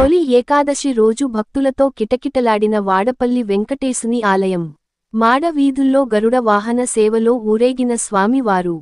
తొలి ఏకాదశి రోజు భక్తులతో కిటకిటలాడిన వాడపల్లి వెంకటేశుని ఆలయం. మాడ వీధుల్లో గరుడ వాహన సేవలో ఊరేగిన స్వామివారు.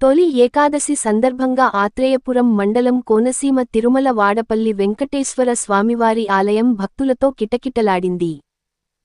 తొలి ఏకాదశి సందర్భంగా ఆత్రేయపురం మండలం కోనసీమ తిరుమల వాడపల్లి వెంకటేశ్వర స్వామివారి ఆలయం భక్తులతో కిటకిటలాడింది.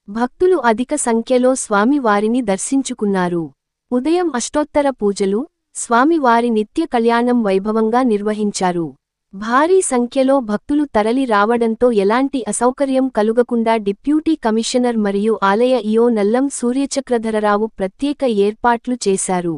భక్తులు అధిక సంఖ్యలో స్వామివారిని దర్శించుకున్నారు. ఉదయం అష్టోత్తర పూజలు స్వామివారి నిత్య కళ్యాణం వైభవంగా నిర్వహించారు. భారీ సంఖ్యలో భక్తులు తరలి రావడంతో ఎలాంటి అసౌకర్యం కలుగకుండా డిప్యూటీ కమిషనర్ మరియు ఆలయ ఇయో నల్లం సూర్యచక్రధరరావు ప్రత్యేక ఏర్పాట్లు చేశారు.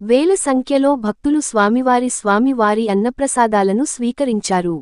వేల సంఖ్యలో భక్తులు స్వామివారి స్వామివారి అన్నప్రసాదాలను స్వీకరించారు.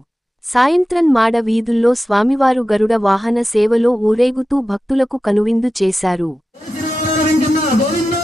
సాయంత్రం మాడ వీధుల్లో స్వామివారు గరుడ వాహన సేవలో ఊరేగుతూ భక్తులకు కనువిందు చేశారు. గోవిందా గోవిందా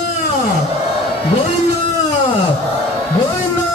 గోవిందా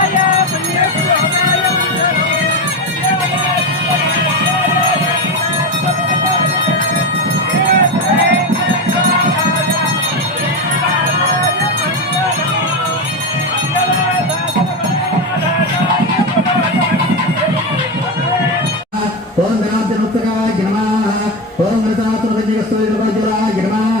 నమః ఓం గణతాత్మజగస్తూర్వాజరాయ నమః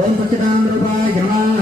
ఓం సచ్చిదానందరూపాయ నమః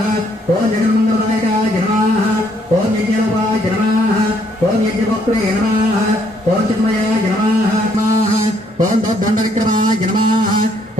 ఓం జగన్మంగళనాయకాయ నమః ఓం యజ్ఞరూపాయ నమః ఓం యజ్ఞభక్త్రే నమః ఓం చిన్మయాయ నమః నమః ఓం దొద్దండ విక్రమాయ నమః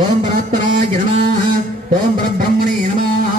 ఓం పరాత్పరాయ నమః ఓం పరబ్రహ్మణే నమః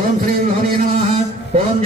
ఓం శ్రీ విభవే నమః ఓం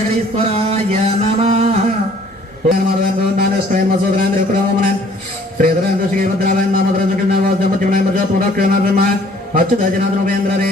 ಉದ್ಯಮಕ್ಕೆ ಮನೆ ಮರ್ಜಾ ತೋಡ ಕೇಳನ ರಮಾಯ ಹಚ್ಚ ಗಜನಾದನ ಉಪೇಂದ್ರ ರೇ